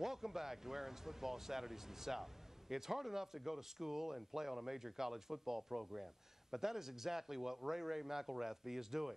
Welcome back to Aaron's Football Saturdays in the South. It's hard enough to go to school and play on a major college football program, but that is exactly what Ray Ray McElrathbey is doing.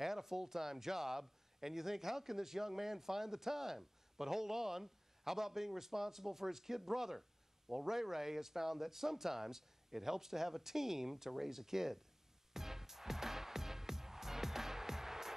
Add a full-time job, and you think, how can this young man find the time? But hold on, how about being responsible for his kid brother? Well, Ray Ray has found that sometimes it helps to have a team to raise a kid.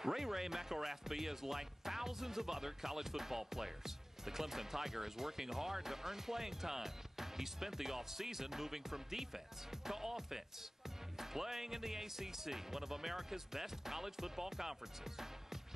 Ray Ray McElrathbey is like thousands of other college football players. The Clemson Tiger is working hard to earn playing time. He spent the offseason moving from defense to offense. He's playing in the ACC, one of America's best college football conferences.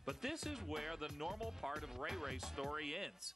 But this is where the normal part of Ray Ray's story ends.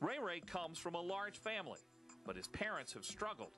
Ray Ray comes from a large family, but his parents have struggled.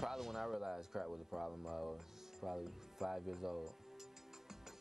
Probably when I realized crack was a problem, I was probably five years old.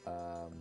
Um,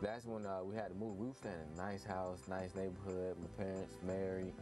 that's when uh, we had to move. We were staying in a nice house, nice neighborhood. My parents married,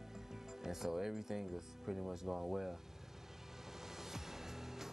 and so everything was pretty much going well.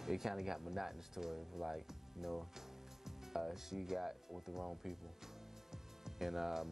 It kind of got monotonous to her, like, you know, uh, she got with the wrong people. And um,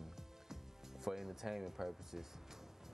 for entertainment purposes,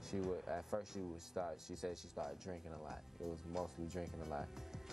she would, at first she would start, she said she started drinking a lot. It was mostly drinking a lot.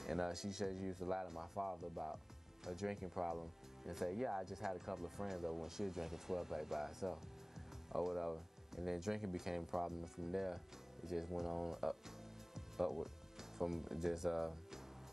And uh, she said she used to lie to my father about her drinking problem and say, yeah, I just had a couple of friends over when she was drinking 12 pack by herself or whatever. And then drinking became a problem. And from there, it just went on up, upward from just uh,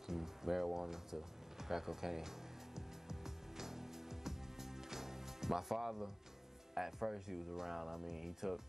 from marijuana to crack cocaine. My father, at first he was around. I mean, he took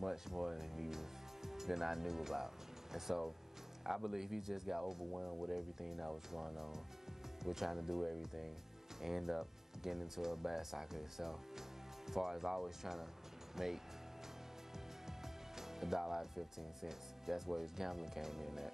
much more than he was, than I knew about. And so I believe he just got overwhelmed with everything that was going on. We're trying to do everything end up getting into a bad cycle itself. As far as always trying to make a dollar of 15 cents. That's where his gambling came in at.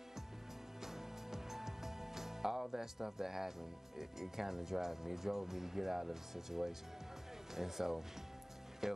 All that stuff that happened, it, it kind of drove me. It drove me to get out of the situation. And so if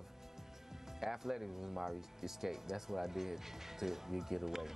athletics was my escape, that's what I did to get away.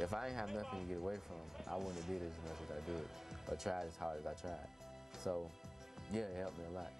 If I didn't have nothing to get away from, I wouldn't have did as much as I did or tried as hard as I tried. So yeah, it helped me a lot.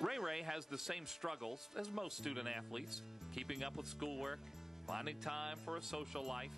Ray Ray has the same struggles as most student athletes, keeping up with schoolwork, finding time for a social life.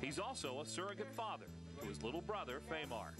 He's also a surrogate father to his little brother, Fahmarr.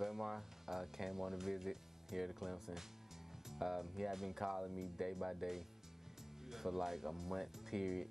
Fahmarr uh, came on a visit here to Clemson. Um, he had been calling me day by day for like a month period.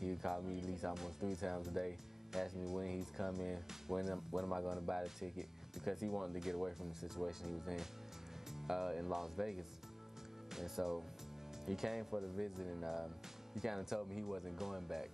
He would call me at least almost three times a day, ask me when he's coming, when am, when am I going to buy the ticket, because he wanted to get away from the situation he was in uh, in Las Vegas. And so he came for the visit and um, he kind of told me he wasn't going back.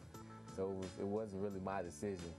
So it, was, it wasn't really my decision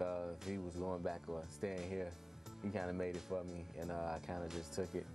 uh, if he was going back or staying here. He kind of made it for me and uh, I kind of just took it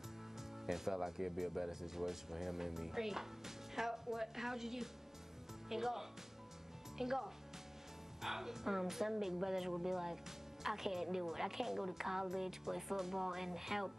and felt like it'd be a better situation for him and me. Great. How, what, how'd you do in golf? In golf? Um, some big brothers would be like, I can't do it. I can't go to college, play football, and help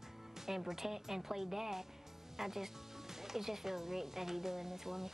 and pretend and play dad. I just, it just feels great that he's doing this for me.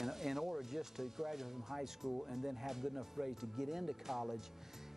In, in order just to graduate from high school and then have good enough grades to get into college,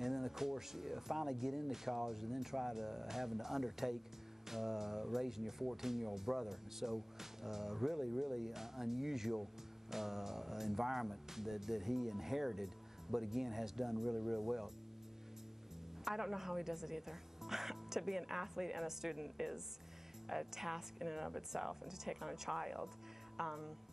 and then of course finally get into college and then try to having to undertake uh, raising your 14-year-old brother. So uh, really, really uh, unusual uh, environment that, that he inherited, but again has done really, really well. I don't know how he does it either. to be an athlete and a student is a task in and of itself, and to take on a child um,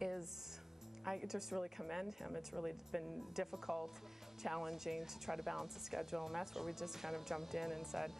is, I just really commend him. It's really been difficult, challenging to try to balance the schedule, and that's where we just kind of jumped in and said,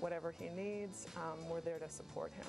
whatever he needs, um, we're there to support him.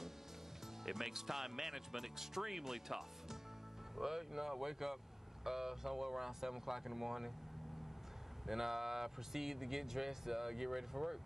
It makes time management extremely tough. Well, you know, I wake up uh, somewhere around 7 o'clock in the morning. Then I proceed to get dressed, uh, get ready for work.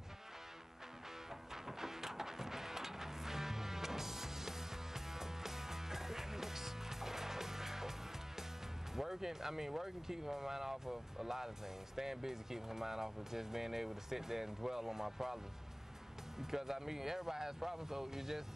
Working, I mean, working keeps my mind off of a lot of things. Staying busy keeps my mind off of just being able to sit there and dwell on my problems. Because, I mean, everybody has problems, so you just,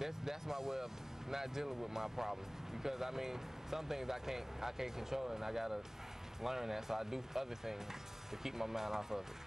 that's, that's my way of not dealing with my problems because I mean some things I can't I can't control and I gotta learn that, so I do other things to keep my mind off of it.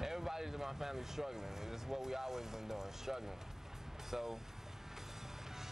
Everybody in my family struggling. It's what we always been doing, struggling. So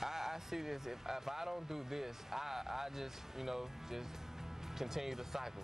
I, I see this. If, if I don't do this, I, I just, you know, just continue the cycle.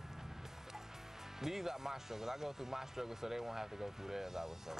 These are my struggles. I go through my struggles so they won't have to go through theirs, I would say.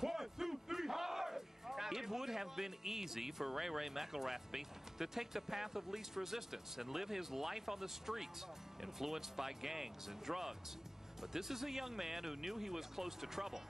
One, two, three, hard! It would have been easy for Ray Ray McElrathbey to take the path of least resistance and live his life on the streets, influenced by gangs and drugs. But this is a young man who knew he was close to trouble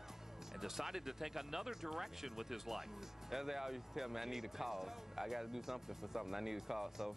and decided to take another direction with his life. As they always tell me, I need a cause. I got to do something for something. I need a cause. So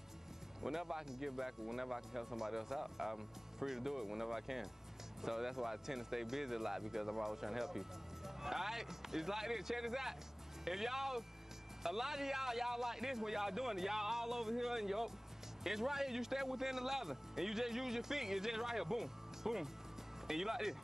whenever I can give back or whenever I can help somebody else out, I'm free to do it whenever I can. So that's why I tend to stay busy a lot because I'm always trying to help people. All right, it's like this. Check this out. If y'all, a lot of y'all, y'all like this when y'all doing it. Y'all all over here and yo, it's right here. You stay within the leather and you just use your feet. It's just right here. Boom, boom. And you like this.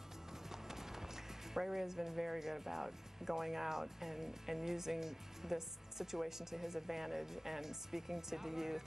Ray Ray has been very good about going out and, and using this situation to his advantage and speaking to the youth.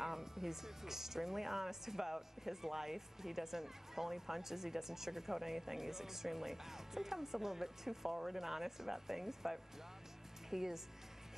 Um, he's extremely honest about his life. He doesn't pull any punches. He doesn't sugarcoat anything. He's extremely, sometimes a little bit too forward and honest about things, but he is,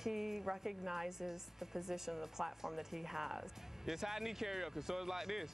he recognizes the position the platform that he has. It's high knee carioca, so it's like this.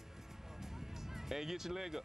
And get your leg up.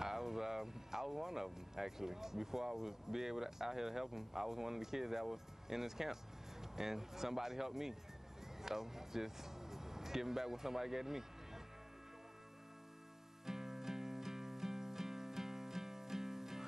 I was um, I was one of them actually. Before I would be able to out here to help them, I was one of the kids that was in this camp, and somebody helped me. So just giving back what somebody gave to me.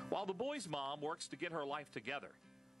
While the boy's mom works to get her life together,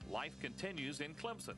life continues in Clemson.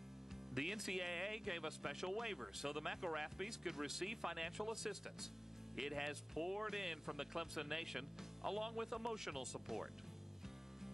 The NCAA gave a special waiver so the McElrathbeys could receive financial assistance. It has poured in from the Clemson Nation along with emotional support.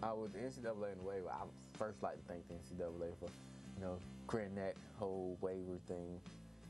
I would the NCAA and the waiver. I first like to thank the NCAA for, you know, creating that whole waiver thing.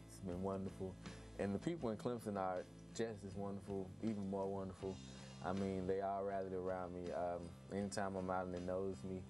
It's been wonderful, and the people in Clemson are just as wonderful, even more wonderful. I mean, they all rallied around me. Um, anytime I'm out and they notice me,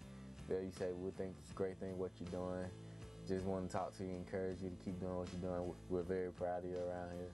they'll say, "We think it's a great thing what you're doing." Just want to talk to you, encourage you to keep doing what you're doing. We're very proud of you around here.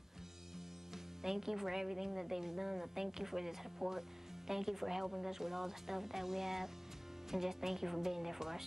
Thank you for everything that they've done. Thank you for the support. Thank you for helping us with all the stuff that we have. And just thank you for being there for us.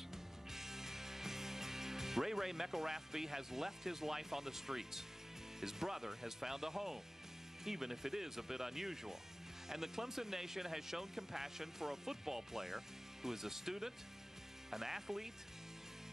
Ray Ray McElrathbey has left his life on the streets. His brother has found a home, even if it is a bit unusual. And the Clemson Nation has shown compassion for a football player who is a student, an athlete,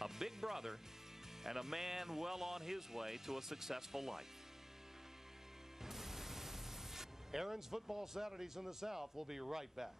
a big brother, and a man well on his way to a successful life. Aaron's Football Saturdays in the South will be right back.